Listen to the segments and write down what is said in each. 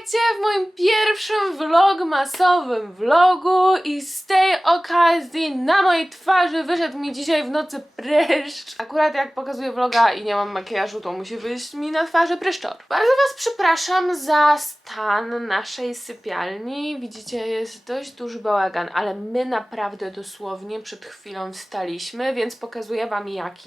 Witajcie w moim pierwszym vlogmasowym vlogu i z tej okazji na mojej twarzy wyszedł mi dzisiaj w nocy pryszcz. Akurat jak pokazuję vloga i nie mam makijażu, to musi wyjść mi na twarzy pryszczor. Bardzo was przepraszam za stan naszej sypialni. Widzicie, jest dość duży bałagan, ale my naprawdę dosłownie przed chwilą wstaliśmy, więc pokazuję wam jak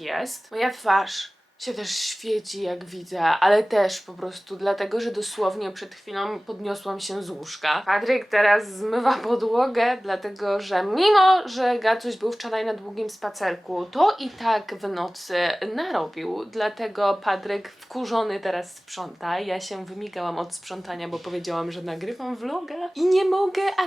jest. Moja twarz się też świeci, jak widzę, ale też po prostu dlatego, że dosłownie przed chwilą podniosłam się z łóżka. Patryk teraz zmywa podłogę, dlatego że mimo, że Gacuś był wczoraj na długim spacerku, to i tak w nocy narobił. Dlatego Patryk wkurzony teraz sprząta. Ja się wymigałam od sprzątania, bo powiedziałam, że nagrywam vloga i nie mogę, a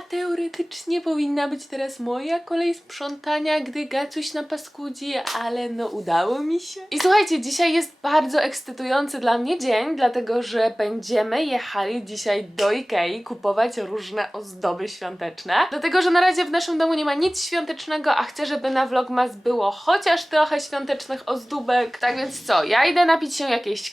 teoretycznie powinna być teraz moja kolej sprzątania, gdy Gacuś na paskudzi, ale no udało mi się. I słuchajcie, dzisiaj jest bardzo ekscytujący dla mnie dzień, dlatego że będziemy jechali dzisiaj do Ikei kupować różne ozdoby świąteczne. Dlatego, że na razie w naszym domu nie ma nic świątecznego, a chcę, żeby na Vlogmas było chociaż trochę świątecznych ozdóbek. Tak więc co, ja idę napić się jakiejś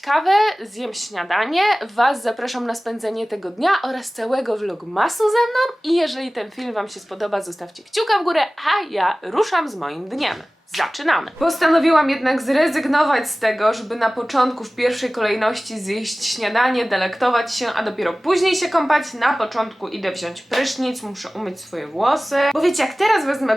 kawy, zjem śniadanie, Was zapraszam na spędzenie tego dnia oraz całego Vlogmasu ze mną i jeżeli ten film Wam się spodoba, zostawcie kciuka w górę, a ja ruszam z moim dniem. Zaczynamy! Postanowiłam jednak zrezygnować z tego, żeby na początku w pierwszej kolejności zjeść śniadanie, delektować się, a dopiero później się kąpać. Na początku idę wziąć prysznic, muszę umyć swoje włosy. Bo wiecie, jak teraz wezmę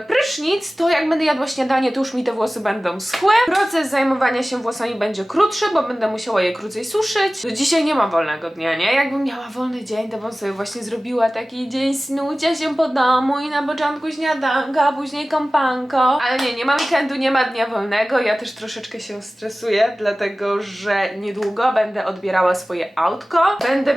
prysznic, to jak będę jadła śniadanie, to już mi te włosy będą schłe. Proces zajmowania się włosami będzie krótszy, bo będę musiała je krócej suszyć. Do dzisiaj nie mam wolnego dnia, nie? Jakbym miała wolny dzień, to bym sobie właśnie zrobiła taki dzień snucia się po domu i na początku śniadanka, a później kąpanko. Ale nie, nie ma weekendu, nie ma dnia wolnego. Ja też troszeczkę się stresuję, dlatego że niedługo będę odbierała swoje autko. Będę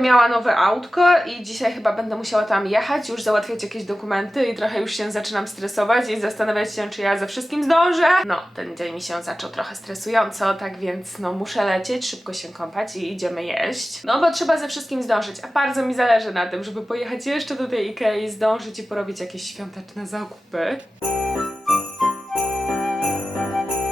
miała nowe autko i dzisiaj chyba będę musiała tam jechać, już załatwiać jakieś dokumenty i trochę już się zaczynam stresować i zastanawiać się, czy ja ze wszystkim zdążę. No, ten dzień mi się zaczął trochę stresująco, tak więc no muszę lecieć, szybko się kąpać i idziemy jeść. No bo trzeba ze wszystkim zdążyć, a bardzo mi zależy na tym, żeby pojechać jeszcze do tej Ikei, zdążyć i porobić jakieś świąteczne zakupy.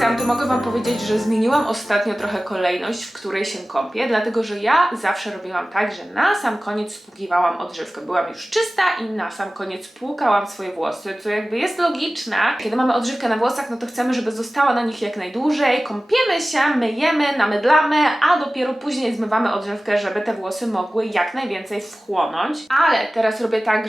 Prysznicem, to mogę Wam powiedzieć, że zmieniłam ostatnio trochę kolejność, w której się kąpię, dlatego że ja zawsze robiłam tak, że na sam koniec spłukiwałam odżywkę. Byłam już czysta i na sam koniec płukałam swoje włosy, co jakby jest logiczne. Kiedy mamy odżywkę na włosach, no to chcemy, żeby została na nich jak najdłużej. Kąpiemy się, myjemy, namydlamy, a dopiero później zmywamy odżywkę, żeby te włosy mogły jak najwięcej wchłonąć. Ale teraz robię tak,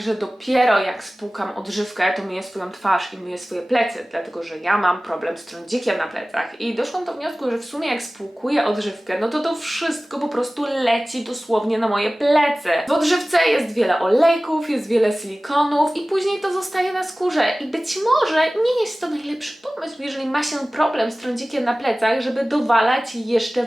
że dopiero jak spłukam odżywkę, to myję swoją twarz i myję swoje plecy, dlatego że ja mam problem z trądzikiem na plecach i doszłam do wniosku, że w sumie jak spłukuję odżywkę, no to to wszystko po prostu leci dosłownie na moje plecy. W odżywce jest wiele olejków, jest wiele silikonów i później to zostaje na skórze i być może nie jest to najlepszy pomysł, jeżeli ma się problem z trądzikiem na plecach, żeby dowalać jeszcze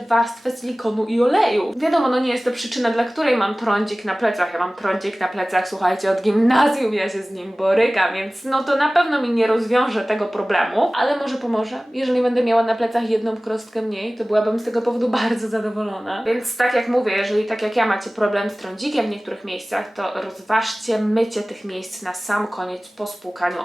warstwę silikonu i oleju. Wiadomo, no nie jest to przyczyna, dla której mam trądzik na plecach. Ja mam trądzik na plecach, słuchajcie, od gimnazjum ja się z nim borykam, więc no to na pewno mi nie rozwiąże tego problemu, ale może pomoże. Jeżeli będę miała na plecach jedną krostkę mniej, to byłabym z tego powodu bardzo zadowolona. Więc tak jak mówię, jeżeli tak jak ja macie problem z trądzikiem w niektórych miejscach, to rozważcie mycie tych miejsc na sam koniec po spłukaniu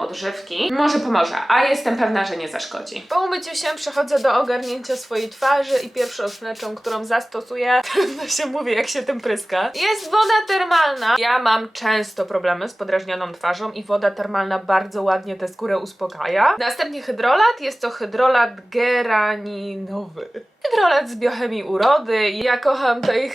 odżywki. Może pomoże, a jestem pewna, że nie zaszkodzi. Po umyciu się przechodzę do ogarnięcia swojej twarzy i pierwszą rzeczą, którą zastosuję, trudno się mówi, jak się tym pryska, jest woda termalna. Ja mam często problemy z podrażnioną twarzą i woda termalna bardzo ładnie tę skórę uspokaja. Następnie hydrolat, jest to hydrolat geraninowy. Hydrolat z biochemii urody. Ja kocham te ich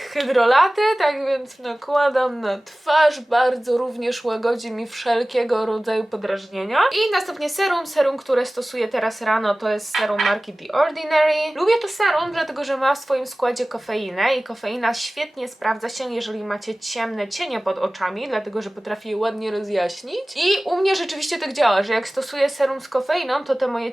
hydrolaty, tak więc nakładam na twarz. Bardzo również łagodzi mi wszelkiego rodzaju podrażnienia. I następnie serum. Serum, które stosuję teraz rano, to jest serum marki The Ordinary. Lubię to serum, dlatego że ma w swoim składzie kofeinę i kofeina świetnie sprawdza się, jeżeli macie ciemne cienie pod oczami, dlatego że potrafi je ładnie rozjaśnić. I u mnie rzeczywiście tak działa, że jak stosuję serum z kofeiną, to te moje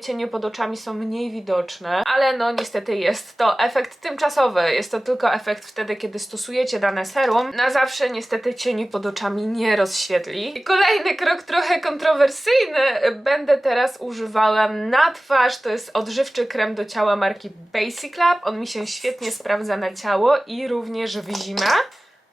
cienie pod oczami są mniej widoczne, ale no niestety jest to efekt tymczasowy. Jest to tylko efekt wtedy, kiedy stosujecie dane serum. Na zawsze niestety cieni pod oczami nie rozświetli. I kolejny krok trochę kontrowersyjny. Będę teraz używała na twarz. To jest odżywczy krem do ciała marki Basic Lab. On mi się świetnie sprawdza na ciało i również w zimę.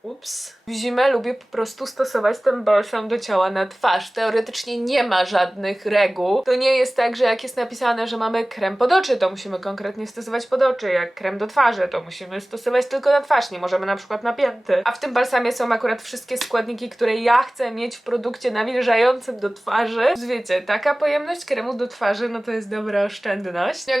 Ups. W zimę lubię po prostu stosować ten balsam do ciała na twarz. Teoretycznie nie ma żadnych reguł. To nie jest tak, że jak jest napisane, że mamy krem pod oczy, to musimy konkretnie stosować pod oczy. Jak krem do twarzy, to musimy stosować tylko na twarz. Nie możemy na przykład na pięty. A w tym balsamie są akurat wszystkie składniki, które ja chcę mieć w produkcie nawilżającym do twarzy. Więc wiecie, taka pojemność kremu do twarzy, no to jest dobra oszczędność. Ja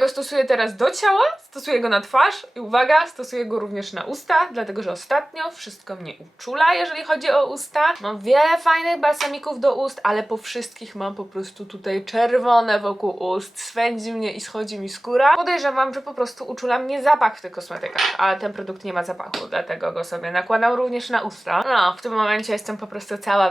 go stosuję teraz do ciała, stosuję go na twarz i uwaga, stosuję go również na usta, dlatego że ostatnio wszystko mnie uczula, jeżeli chodzi o usta. Mam wiele fajnych balsamików do ust, ale po wszystkich mam po prostu tutaj czerwone wokół ust, swędzi mnie i schodzi mi skóra. Podejrzewam, że po prostu uczula mnie zapach w tych kosmetykach, ale ten produkt nie ma zapachu, dlatego go sobie nakładam również na usta. No, w tym momencie jestem po prostu cała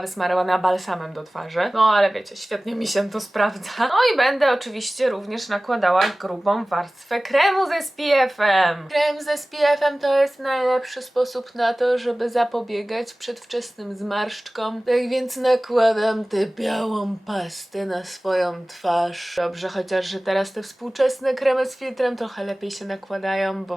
wysmarowana balsamem do twarzy. No, ale wiecie, świetnie mi się to sprawdza. No i będę oczywiście również nakładała grubą warstwę kremu ze SPF-em. Krem ze SPF-em to jest najlepszy sposób na to, żeby zapobiegać przedwczesnym zmarszczkom. Tak więc nakładam tę białą pastę na swoją twarz. Dobrze, chociaż że teraz te współczesne kremy z filtrem trochę lepiej się nakładają, bo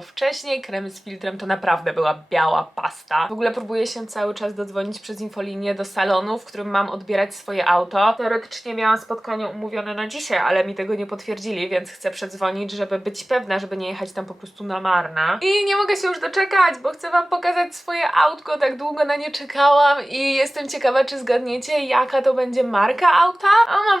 wcześniej kremy z filtrem to naprawdę była biała pasta. W ogóle próbuję się cały czas dodzwonić przez infolinię do salonu, w którym mam odbierać swoje auto. Teoretycznie miałam spotkanie umówione na dzisiaj, ale mi tego nie potwierdzili, więc chcę przedzwonić, żeby być pewna, żeby nie jechać tam po prostu na marne. I nie mogę się już doczekać, bo chcę wam pokazać swoje autko, tak długo na nie czekałam i jestem ciekawa, czy zgadniecie, jaka to będzie marka auta. A mam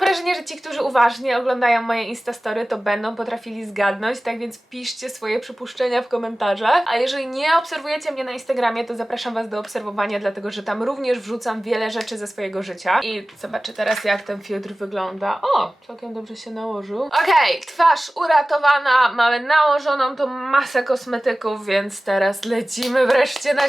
wrażenie, że ci, którzy uważnie oglądają moje Instastory, to będą potrafili zgadnąć, tak więc piszcie swoje przypuszczenia w komentarzach. A jeżeli nie obserwujecie mnie na Instagramie, to zapraszam was do obserwowania, dlatego że tam również wrzucam wiele rzeczy ze swojego życia. I zobaczę teraz, jak ten filtr wygląda. O, całkiem dobrze się nałożył. Okej, twarz uratowana, mamy nałożoną tą masę kosmetyków, więc teraz lecimy wreszcie na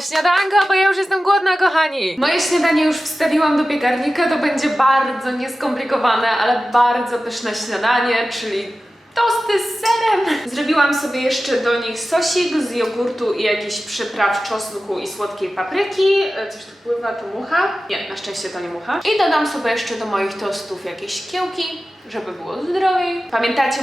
śniadanko, bo ja już jestem głodna, kochani. Moje śniadanie już wstawiłam do piekarnika, to będzie bardzo nieskomplikowane, ale bardzo pyszne śniadanie, czyli tosty z serem. Zrobiłam sobie jeszcze do nich sosik z jogurtu i jakiś przypraw czosnku i słodkiej papryki. E, Coś tu pływa, to mucha? Nie, na szczęście to nie mucha. I dodam sobie jeszcze do moich tostów jakieś kiełki, żeby było zdrowiej. Pamiętacie,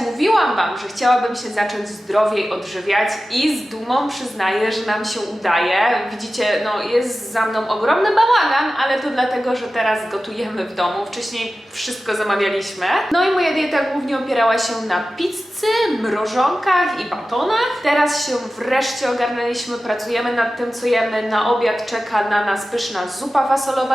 mówiłam Wam, że chciałabym się zacząć zdrowiej odżywiać i z dumą przyznaję, że nam się udaje. Widzicie, no jest za mną ogromny bałagan, ale to dlatego, że teraz gotujemy w domu. Wcześniej wszystko zamawialiśmy. No i moja dieta głównie opierała się na pizzy, mrożonkach i batonach. Teraz się wreszcie ogarnęliśmy, pracujemy nad tym, co jemy. Na obiad czeka na nas pyszna zupa fasolowa,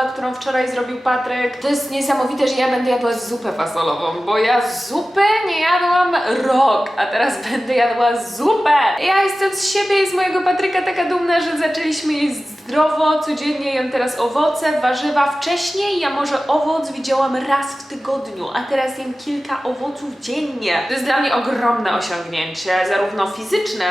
którą wczoraj zrobił Patryk. To jest niesamowite, że ja będę jadła zupę fasolową, bo ja zupy nie jadłam rok, a teraz będę jadła zupę. Ja jestem z siebie i z mojego Patryka taka dumna, że zaczęliśmy jeść zdrowo, codziennie jem teraz owoce, warzywa. Wcześniej ja może owoc widziałam raz w tygodniu, a teraz jem kilka owoców dziennie. To jest dla mnie ogromne osiągnięcie, zarówno fizyczne,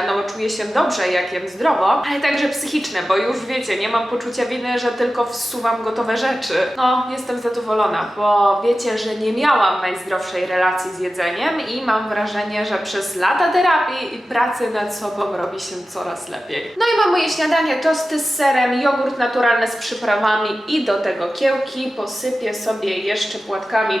no bo czuję się dobrze jak jem zdrowo, ale także psychiczne, bo już wiecie, nie mam poczucia winy, że tylko wsuwam gotowe rzeczy. No, jestem zadowolona, bo wiecie, że nie miałam najzdrowszej relacji z jedzeniem i mam wrażenie, że przez lata terapii i pracy nad sobą robi się coraz lepiej. No i mam moje śniadanie, tosty z serem, jogurt naturalny z przyprawami i do tego kiełki. Posypię sobie jeszcze płatkami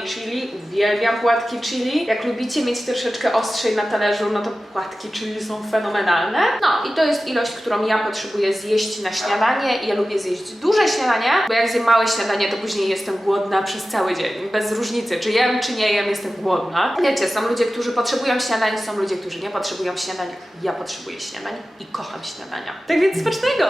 chili. Uwielbiam płatki chili. Jak lubicie mieć troszeczkę ostrzej na talerzu, no to płatki chili są fenomenalne. No i to jest ilość, którą ja potrzebuję zjeść na śniadanie. Ja lubię zjeść duże śniadanie, bo jak zjem małe śniadanie, to później jestem głodna przez cały dzień. Bez różnicy, czy jem, czy nie jem, jestem głodna. Wiecie, są ludzie, którzy potrzebują śniadań, są ludzie, którzy nie potrzebują śniadań. Ja potrzebuję śniadań i kocham śniadania. Tak więc smacznego!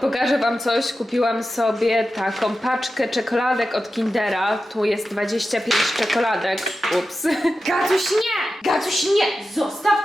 Pokażę Wam coś. Kupiłam sobie taką paczkę czekoladek od Kindera. Tu jest 25 czekoladek. Ups. Gacuś nie! Gacuś nie! Zostaw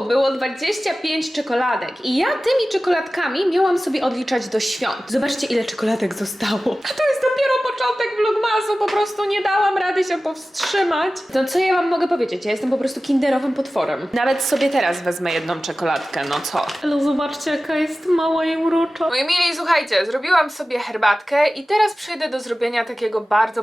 było 25 czekoladek i ja tymi czekoladkami miałam sobie odliczać do świąt. Zobaczcie ile czekoladek zostało. A to jest dopiero początek vlogmasu, po prostu nie dałam rady się powstrzymać. To co ja wam mogę powiedzieć? Ja jestem po prostu kinderowym potworem. Nawet sobie teraz wezmę jedną czekoladkę, no co? Ale zobaczcie jaka jest mała i urocza. Moi mili, słuchajcie, zrobiłam sobie herbatkę i teraz przejdę do zrobienia takiego bardzo,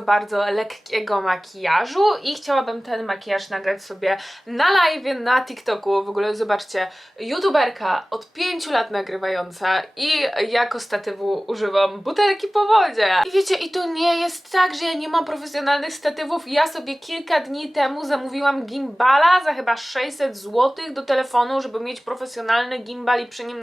bardzo lekkiego makijażu i chciałabym ten makijaż nagrać sobie na live na TikToku. W ogóle zobaczcie, youtuberka od 5 lat nagrywająca i jako statywu używam butelki po wodzie. I wiecie, i to nie jest tak, że ja nie mam profesjonalnych statywów. Ja sobie kilka dni temu zamówiłam gimbala za chyba 600 zł do telefonu, żeby mieć profesjonalny gimbal i przy nim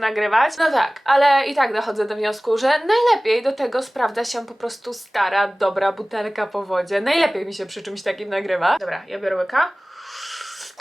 nagrywać. No tak, ale i tak dochodzę do wniosku, że najlepiej do tego sprawdza się po prostu stara, dobra butelka po wodzie. Najlepiej mi się przy czymś takim nagrywa. Dobra, ja biorę łyka.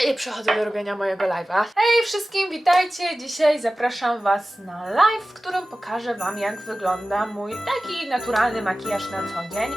I przechodzę do robienia mojego live'a. Hej wszystkim, witajcie! Dzisiaj zapraszam Was na live, w którym pokażę Wam, jak wygląda mój taki naturalny makijaż na co dzień.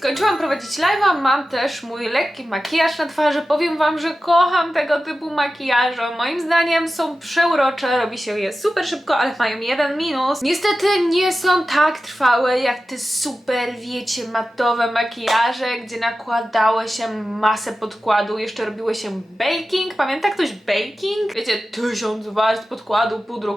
Skończyłam prowadzić live'a, mam też mój lekki makijaż na twarzy. Powiem wam, że kocham tego typu makijaże. Moim zdaniem są przeurocze, robi się je super szybko, ale mają jeden minus. Niestety nie są tak trwałe jak te super, wiecie, matowe makijaże, gdzie nakładało się masę podkładu, jeszcze robiło się baking. Pamięta ktoś baking? Wiecie, tysiąc warstw podkładu, pudru,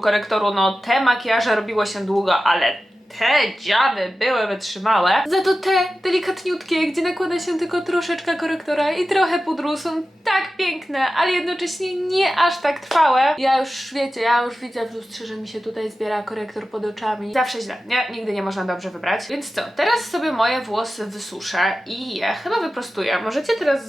korektoru, no te makijaże robiło się długo, ale te dziady były wytrzymałe. Za to te delikatniutkie, gdzie nakłada się tylko troszeczkę korektora i trochę pudru są tak piękne, ale jednocześnie nie aż tak trwałe. Ja już wiecie, ja już widzę w lustrze, że mi się tutaj zbiera korektor pod oczami. Zawsze źle, nie? Nigdy nie można dobrze wybrać. Więc co, teraz sobie moje włosy wysuszę i je chyba wyprostuję. Możecie teraz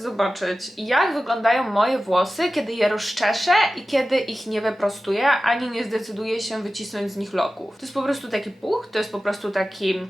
zobaczyć, jak wyglądają moje włosy, kiedy je rozczeszę i kiedy ich nie wyprostuję, ani nie zdecyduję się wycisnąć z nich loków. To jest po prostu taki puch, to jest po prostu taki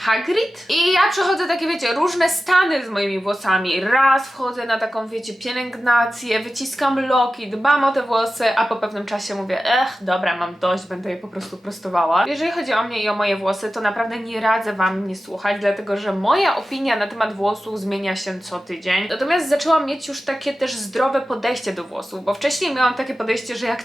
Hagrid. I ja przechodzę takie, wiecie, różne stany z moimi włosami. Raz wchodzę na taką, wiecie, pielęgnację, wyciskam loki, dbam o te włosy, a po pewnym czasie mówię, ech, dobra, mam dość, będę je po prostu prostowała. Jeżeli chodzi o mnie i o moje włosy, to naprawdę nie radzę wam mnie słuchać, dlatego że moja opinia na temat włosów zmienia się co tydzień. Natomiast zaczęłam mieć już takie też zdrowe podejście do włosów, bo wcześniej miałam takie podejście, że jak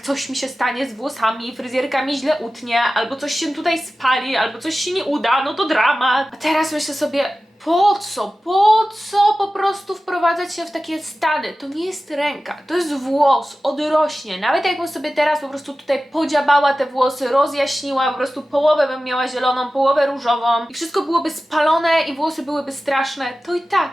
coś mi się stanie z włosami, fryzjerka mi źle utnie, albo coś się tutaj spali, albo coś się nie uda, no to drama. A teraz myślę sobie, po co? Po co po prostu wprowadzać się w takie stany? To nie jest ręka, to jest włos, odrośnie. Nawet jakbym sobie teraz po prostu tutaj podziabała te włosy, rozjaśniła, po prostu połowę bym miała zieloną, połowę różową i wszystko byłoby spalone i włosy byłyby straszne, to i tak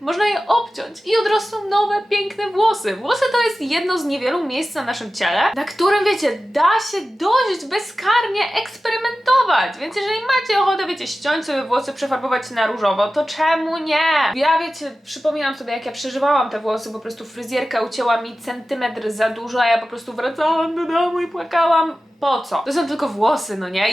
można je obciąć i odrosną nowe, piękne włosy. Włosy to jest jedno z niewielu miejsc na naszym ciele, na którym, wiecie, da się dość bezkarnie eksperymentować. Więc jeżeli macie ochotę, wiecie, ściąć sobie włosy, przefarbować na różowo, to czemu nie? Ja wiecie, przypominam sobie, jak ja przeżywałam te włosy, po prostu fryzjerka ucięła mi centymetr za dużo, a ja po prostu wracałam do domu i płakałam. Po co? To są tylko włosy, no nie?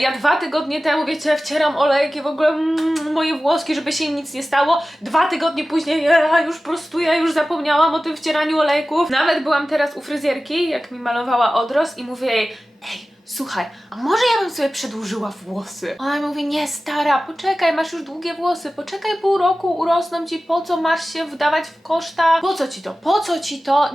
Ja dwa tygodnie temu, wiecie, wcieram olejki, w ogóle mm, moje włoski, żeby się im nic nie stało. Dwa tygodnie później, ja już prostuję, już zapomniałam o tym wcieraniu olejków. Nawet byłam teraz u fryzjerki, jak mi malowała odrost i mówię jej, ej, Słuchaj, a może ja bym sobie przedłużyła włosy? Ona mówi, nie stara, poczekaj, masz już długie włosy, poczekaj pół roku, urosną ci, po co masz się wdawać w koszta? Po co ci to? Po co ci to?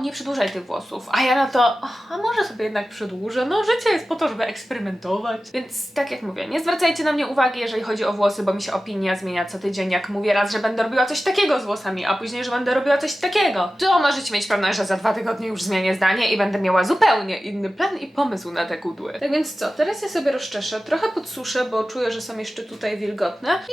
Nie przedłużaj tych włosów. A ja na to, "Ach, a może sobie jednak przedłużę? No życie jest po to, żeby eksperymentować. Więc tak jak mówię, nie zwracajcie na mnie uwagi, jeżeli chodzi o włosy, bo mi się opinia zmienia co tydzień, jak mówię raz, że będę robiła coś takiego z włosami, a później, że będę robiła coś takiego. To możecie mieć pewność, że za dwa tygodnie już zmienię zdanie i będę miała zupełnie inny plan i pomysł na te kudły. Tak więc co, teraz ja sobie rozczeszę, trochę podsuszę, bo czuję, że są jeszcze tutaj wilgotne i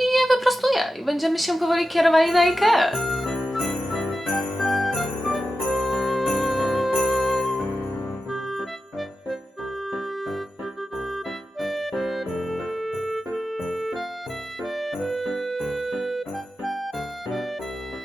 je wyprostuję i będziemy się powoli kierowali na Ikea.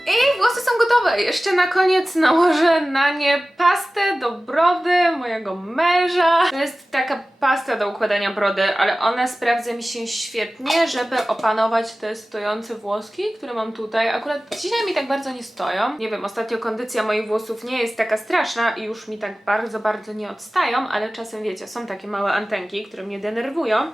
I włosy są gotowe. Jeszcze na koniec nałożę na nie pastę do brody mojego męża. To jest taka pasta do układania brody, ale ona sprawdza mi się świetnie, żeby opanować te stojące włoski, które mam tutaj. Akurat dzisiaj mi tak bardzo nie stoją. Nie wiem, ostatnio kondycja moich włosów nie jest taka straszna i już mi tak bardzo, bardzo nie odstają, ale czasem wiecie, są takie małe antenki, które mnie denerwują.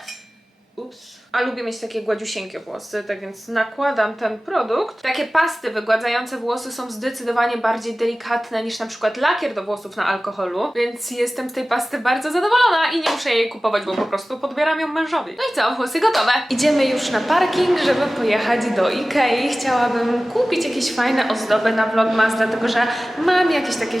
Ups. A lubię mieć takie gładziusieńkie włosy, tak więc nakładam ten produkt. Takie pasty wygładzające włosy są zdecydowanie bardziej delikatne niż na przykład lakier do włosów na alkoholu, więc jestem z tej pasty bardzo zadowolona i nie muszę jej kupować, bo po prostu podbieram ją mężowi. No i co, włosy gotowe. Idziemy już na parking, żeby pojechać do Ikei. Chciałabym kupić jakieś fajne ozdoby na Vlogmas, dlatego że mam jakieś takie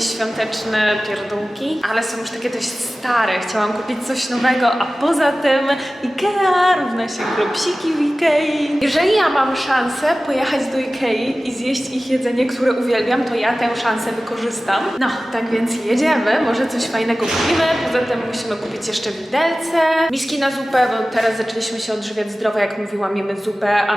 świąteczne pierdółki, ale są już takie dość stare. Chciałam kupić coś nowego, a poza tym Ikea równa się się klopsiki w Ikei. Jeżeli ja mam szansę pojechać do Ikei i zjeść ich jedzenie, które uwielbiam, to ja tę szansę wykorzystam. No, tak więc jedziemy, może coś fajnego kupimy. Poza tym musimy kupić jeszcze widelce, miski na zupę, bo teraz zaczęliśmy się odżywiać zdrowo, jak mówiłam, jemy zupę, a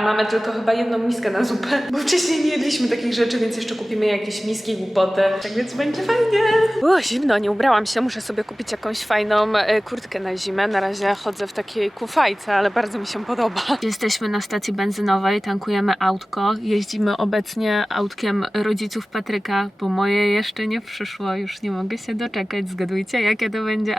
mamy tylko chyba jedną miskę na zupę, bo wcześniej nie jedliśmy takich rzeczy, więc jeszcze kupimy jakieś miski, głupoty. Tak więc będzie fajnie. Było zimno, nie ubrałam się, muszę sobie kupić jakąś fajną e, kurtkę na zimę. Na razie chodzę w takiej kufajce, ale bardzo mi się podoba. Jesteśmy na stacji benzynowej, tankujemy autko. Jeździmy obecnie autkiem rodziców Patryka, bo moje jeszcze nie przyszło, już nie mogę się doczekać. Zgadujcie, jakie to będzie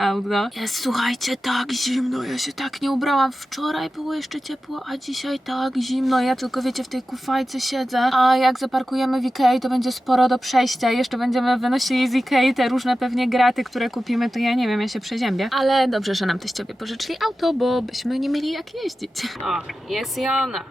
auto. Jest, słuchajcie, tak zimno, ja się tak nie ubrałam. Wczoraj było jeszcze ciepło, a dzisiaj tak zimno. Ja tylko, wiecie, w tej kufajce siedzę, a jak zaparkujemy w Ikei, to będzie sporo do przejścia. Jeszcze będziemy wynosili z Ikei te różne pewnie graty, które kupimy, to ja nie wiem, ja się przeziębię. Ale dobrze, że nam teściowie pożyczyli auto, bo byśmy nie mieli jak jeździć. O, jest i ona.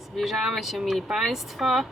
Zbliżamy się, mili Państwo.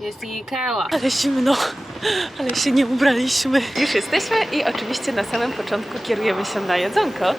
Jest i Ikea. Ale zimno, ale się nie ubraliśmy. Już jesteśmy i oczywiście na samym początku kierujemy się na jedzonko.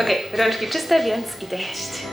Okej, rączki czyste, więc idę jeść.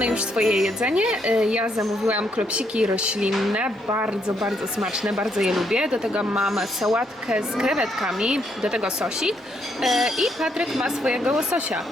Mamy już swoje jedzenie. Y, Ja zamówiłam klopsiki roślinne, bardzo, bardzo smaczne, bardzo je lubię. Do tego mam sałatkę z krewetkami, do tego sosik. Y, I Patryk ma swojego łososia.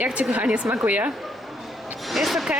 Jak Ci kochanie smakuje? Jest ok?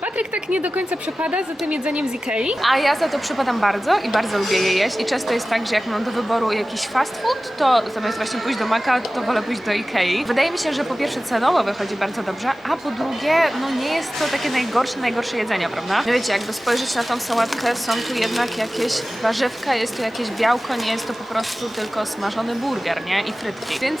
Patryk tak nie do końca przepada za tym jedzeniem z Ikei, a ja za to przepadam bardzo i bardzo lubię je jeść. I często jest tak, że jak mam do wyboru jakiś fast food, to zamiast właśnie pójść do Maka, to wolę pójść do Ikei. Wydaje mi się, że po pierwsze cenowo wychodzi bardzo dobrze, a po drugie, no nie jest to takie najgorsze, najgorsze jedzenie, prawda? No wiecie, jakby spojrzeć na tą sałatkę, są tu jednak jakieś warzywka, jest tu jakieś białko, nie jest to po prostu tylko smażony burger, nie? I frytki. Więc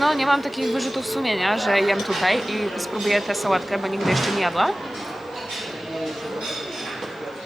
no nie mam takich wyrzutów sumienia, że jem tutaj i spróbuję tę sałatkę, bo nigdy jeszcze nie jadła.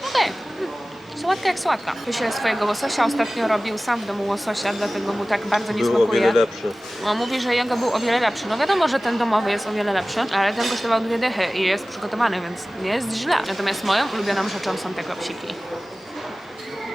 Okej. Sałatka jak sałatka. Pysie swojego łososia ostatnio robił sam w domu łososia, dlatego mu tak bardzo nie Był o smakuje. wiele lepszy. On mówi, że jego był o wiele lepszy. No wiadomo, że ten domowy jest o wiele lepszy, ale ten kosztował dwie dychy i jest przygotowany, więc nie jest źle. Natomiast moją ulubioną rzeczą są te klopsiki.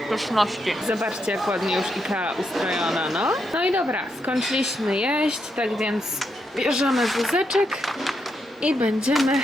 Pyszności. Zobaczcie, jak ładnie już Ikea ustrojona, no. No i dobra, skończyliśmy jeść, tak więc bierzemy wózeczek i będziemy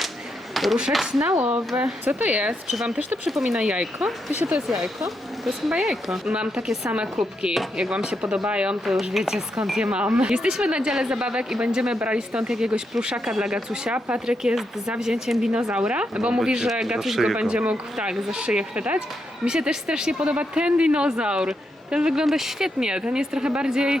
ruszać na łowę. Co to jest? Czy wam też to przypomina jajko? Wiecie, to jest jajko? To jest chyba jajko. Mam takie same kubki. Jak wam się podobają, to już wiecie skąd je mam. Jesteśmy na dziale zabawek i będziemy brali stąd jakiegoś pluszaka dla Gacusia. Patryk jest za wzięciem dinozaura, bo mówi, że Gacuś go. będzie mógł tak za szyję chwytać. Mi się też strasznie podoba ten dinozaur. Ten wygląda świetnie, ten jest trochę bardziej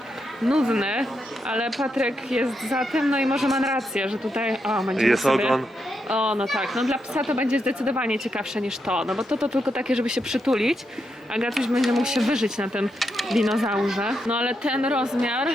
nudny, ale Patryk jest za tym, no i może mam rację, że tutaj, o, będziemy Jest sobie... ogon. O, no tak. No dla psa to będzie zdecydowanie ciekawsze niż to. No bo to to tylko takie, żeby się przytulić, a Gatuś będzie mógł się wyżyć na tym dinozaurze. No ale ten rozmiar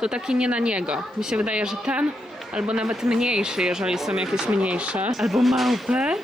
to taki nie na niego. Mi się wydaje, że ten albo nawet mniejszy, jeżeli są jakieś mniejsze. Albo małpę.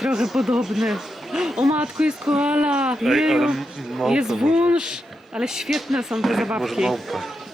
Trochę podobny. O matko, jest koala. Jeju. małpę Jest może. wąż. Ale świetne są te Może zabawki. małpę.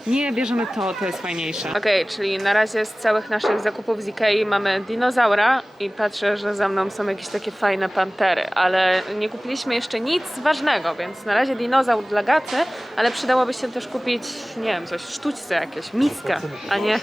Nie, bierzemy to, to jest fajniejsze. Okej, czyli na razie z całych naszych zakupów z Ikei mamy dinozaura i patrzę, że za mną są jakieś takie fajne pantery, ale nie kupiliśmy jeszcze nic ważnego, więc na razie dinozaur dla gacy, ale przydałoby się też kupić, nie wiem, coś, sztućce jakieś, miskę, a nie...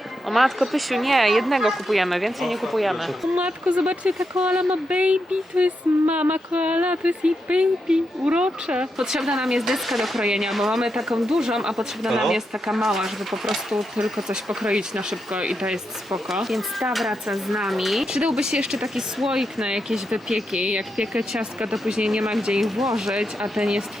O matko Pysiu, nie, jednego kupujemy, więcej nie kupujemy. O matko, zobaczcie, ta koala ma baby, to jest mama koala, to jest jej baby, urocze. Potrzebna nam jest deska do krojenia, bo mamy taką dużą, a potrzebna nam jest taka mała, żeby po prostu tylko coś pokroić na szybko i to jest spoko. Więc ta wraca z nami. Przydałby się jeszcze taki słoik na jakieś wypieki. Jak piekę ciastka, to później nie ma gdzie ich włożyć, a ten jest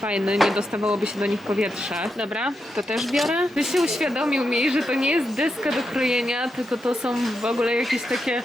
fajny, nie dostawałoby się do nich powietrze. Dobra, to też biorę. By się uświadomił mi, że to nie jest deska do krojenia, tylko to są w ogóle jakieś takie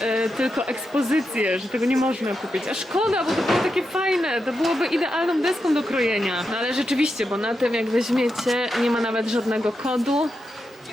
e, tylko ekspozycje, że tego nie można kupić. A szkoda, bo to było takie fajne. To byłoby idealną deską do krojenia. No ale rzeczywiście, bo na tym jak weźmiecie, nie ma nawet żadnego kodu.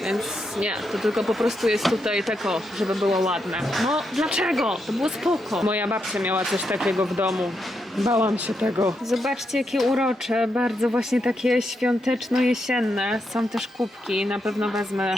Więc nie, to tylko po prostu jest tutaj tako, żeby było ładne. No dlaczego? To było spoko. Moja babcia miała coś takiego w domu. Bałam się tego. Zobaczcie, jakie urocze, bardzo właśnie takie świąteczno-jesienne. Są też kubki, na pewno wezmę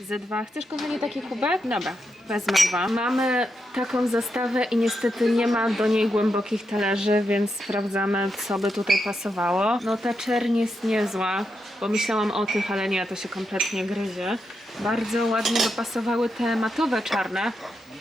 Ze dwa. Chcesz, kochanie, taki kubek? Dobra, wezmę dwa. Mamy taką zastawę i niestety nie ma do niej głębokich talerzy, więc sprawdzamy, co by tutaj pasowało. No ta czerń jest niezła, bo myślałam o tych, ale nie, to się kompletnie gryzie. Bardzo ładnie by pasowały te matowe czarne,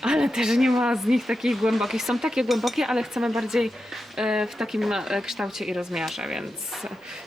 ale też nie ma z nich takich głębokich. Są takie głębokie, ale chcemy bardziej e, w takim e, kształcie i rozmiarze, więc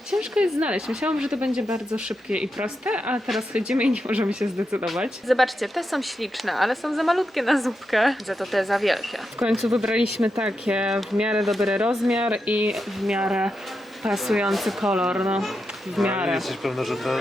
ciężko jest znaleźć. Myślałam, że to będzie bardzo szybkie i proste, a teraz chodzimy i nie możemy się zdecydować. Zobaczcie, te są śliczne, ale są za malutkie na zupkę, za to te za wielkie. W końcu wybraliśmy takie w miarę dobry rozmiar i w miarę pasujący kolor, no w miarę. Jesteś pewna, że ten...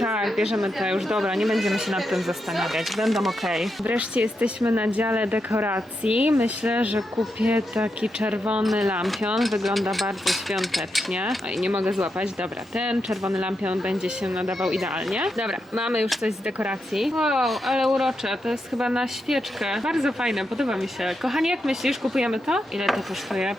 Tak, bierzemy te już, dobra, nie będziemy się nad tym zastanawiać, będą ok. Wreszcie jesteśmy na dziale dekoracji. Myślę, że kupię taki czerwony lampion, wygląda bardzo świątecznie. I nie mogę złapać, dobra, ten czerwony lampion będzie się nadawał idealnie. Dobra, mamy już coś z dekoracji. Wow, ale urocze, to jest chyba na świeczkę. Bardzo fajne, podoba mi się. Kochanie, jak myślisz, kupujemy to? Ile to kosztuje?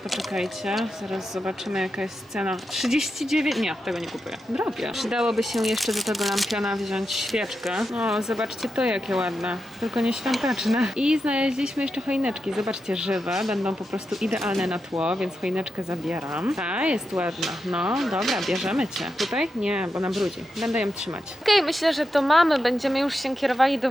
Poczekajcie, zaraz zobaczymy jaka jest cena. 39? Nie, tego nie kupuję. Drogie. Przydałoby się jeszcze do tego lampiona wziąć świeczkę. O, zobaczcie to jakie ładne. Tylko nie świąteczne. I znaleźliśmy jeszcze choineczki. Zobaczcie, żywe. Będą po prostu idealne na tło, więc choineczkę zabieram. Ta jest ładna. No, dobra, bierzemy cię. Tutaj? Nie, bo nam brudzi. Będę ją trzymać. Okej, myślę, że to mamy. Będziemy już się kierowali do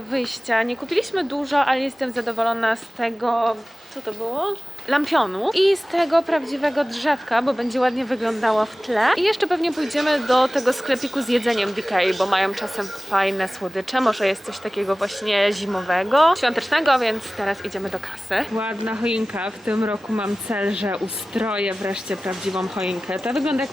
wyjścia. Nie kupiliśmy dużo, ale jestem zadowolona z tego... Co to było? Lampionu i z tego prawdziwego drzewka, bo będzie ładnie wyglądało w tle. I jeszcze pewnie pójdziemy do tego sklepiku z jedzeniem DK, bo mają czasem fajne słodycze. Może jest coś takiego właśnie zimowego, świątecznego, więc teraz idziemy do kasy. Ładna choinka. W tym roku mam cel, że ustroję wreszcie prawdziwą choinkę. Ta wygląda jak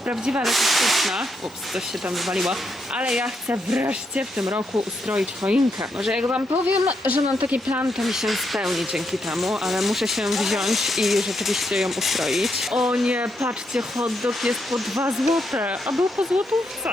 prawdziwa, ale sztuczna. Ups, coś się tam zwaliło. Ale ja chcę wreszcie w tym roku ustroić choinkę. Może jak wam powiem, że mam taki plan, to mi się spełni dzięki temu, ale muszę się wziąć i rzeczywiście ją ustroić. O nie, patrzcie, hot dog jest po 2 złote, a był po złotówce.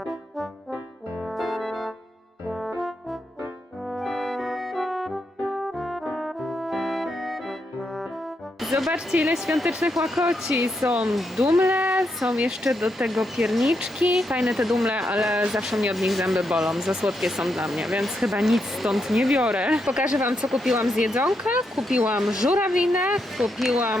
Zobaczcie ile świątecznych łakoci. Są dumle, są jeszcze do tego pierniczki. Fajne te dumle, ale zawsze mnie od nich zęby bolą. Za słodkie są dla mnie, więc chyba nic stąd nie biorę. Pokażę wam co kupiłam z jedzonka. Kupiłam żurawinę, kupiłam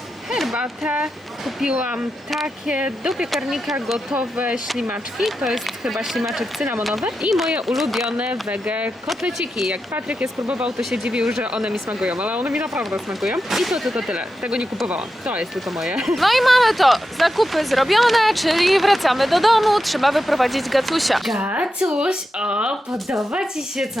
herbatę, kupiłam takie do piekarnika gotowe ślimaczki, to jest chyba ślimaczek cynamonowy i moje ulubione wege kotleciki. Jak Patryk je spróbował, to się dziwił, że one mi smakują, ale one mi naprawdę smakują. I to tylko tyle, tego nie kupowałam, to jest tylko moje. No i mamy to, zakupy zrobione, czyli wracamy do domu, trzeba wyprowadzić Gacusia. Gacuś, o, podoba Ci się co?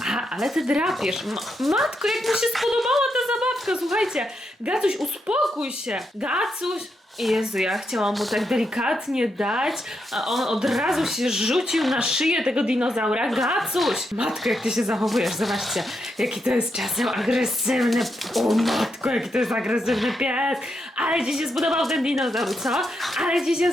Aha, ale Ty drapiesz. Ma- Matko, jak mu się spodobała ta zabawka, słuchajcie. Gacuś, uspokój się. Gacuś. Jezu, ja chciałam mu tak delikatnie dać, a on od razu się rzucił na szyję tego dinozaura. Gacuś! Matko, jak ty się zachowujesz, zobaczcie, jaki to jest czasem agresywny. O matko, jaki to jest agresywny pies! Ale ci się spodobał ten dinozaur, co? Ale ci się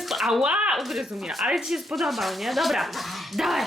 spodobał. Ała, ugryzł mnie, ale ci się spodobał, nie? Dobra, dawaj!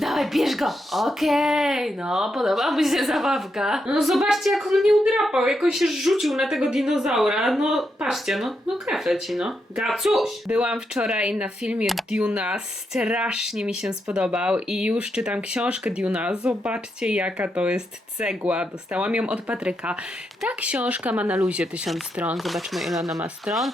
Dawaj, bierz go! Okej, no, podoba mi się zabawka. No zobaczcie, jak on mnie udrapał, jak on się rzucił na tego dinozaura. No, patrzcie, no, no krew no. Gacuś! Byłam wczoraj na filmie Duna, strasznie mi się spodobał i już czytam książkę Duna. Zobaczcie, jaka to jest cegła. Dostałam ją od Patryka. Ta książka ma na luzie tysiąc stron. Zobaczmy, ile ona ma stron.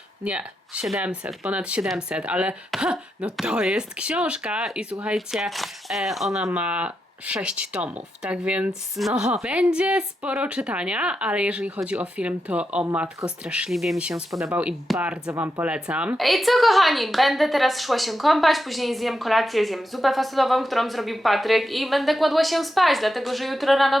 Nie, 700, ponad 700, ale ha, no to jest książka i słuchajcie, e, ona ma 6 tomów, tak więc no będzie sporo czytania, ale jeżeli chodzi o film, to o matko straszliwie mi się spodobał i bardzo wam polecam. Ej co kochani, będę teraz szła się kąpać, później zjem kolację, zjem zupę fasolową, którą zrobił Patryk i będę kładła się spać, dlatego że jutro rano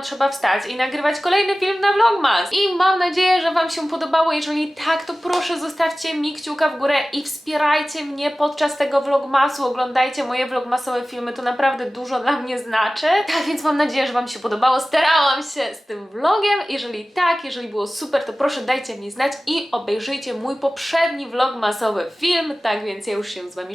trzeba wstać i nagrywać kolejny film na Vlogmas. I mam nadzieję, że wam się podobało, jeżeli tak, to proszę zostawcie mi kciuka w górę i wspierajcie mnie podczas tego Vlogmasu, oglądajcie moje Vlogmasowe filmy, to naprawdę dużo dla mnie znaczy. Tak więc mam nadzieję, że wam się podobało, starałam się z tym vlogiem, jeżeli tak, jeżeli było super, to proszę dajcie mi znać i obejrzyjcie mój poprzedni Vlogmasowy film, tak więc ja już się z wami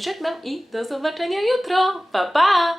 żegnam i do zobaczenia jutro, pa pa!